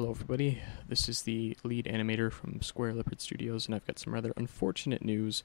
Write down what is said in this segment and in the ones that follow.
Hello, everybody. This is the lead animator from Square Leopard Studios, and I've got some rather unfortunate news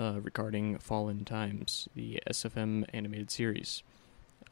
uh, regarding Fallen Times, the SFM animated series.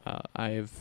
Uh, I've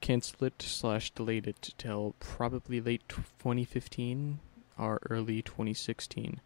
canceled it slash delayed it till probably late 2015 or early 2016.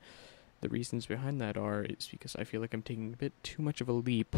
The reasons behind that are is because I feel like I'm taking a bit too much of a leap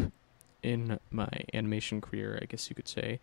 in my animation career, I guess you could say.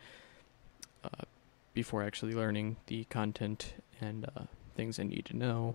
Uh, before actually learning the content and uh, things I need to know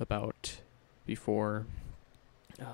about before uh,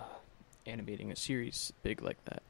animating a series big like that.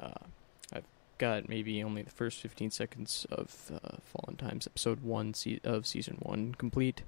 Uh, I've got maybe only the first 15 seconds of uh, Fallen Times episode 1 se- of season 1 complete.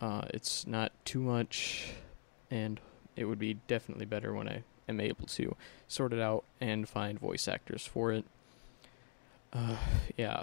Uh, it's not too much, and it would be definitely better when I am able to sort it out and find voice actors for it. Uh, yeah,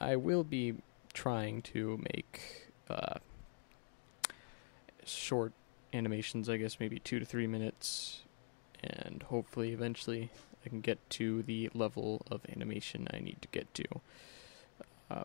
I will be trying to make uh, short animations, I guess maybe two to three minutes, and hopefully eventually I can get to the level of animation I need to get to. Uh,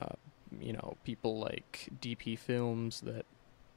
uh, you know, people like DP Films, that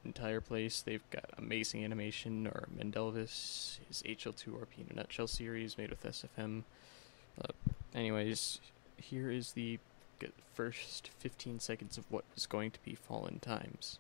entire place, they've got amazing animation, or Mendelvis, his HL2RP in a Nutshell series made with SFM. Uh, anyways, here is the at the first 15 seconds of what is going to be Fallen Times.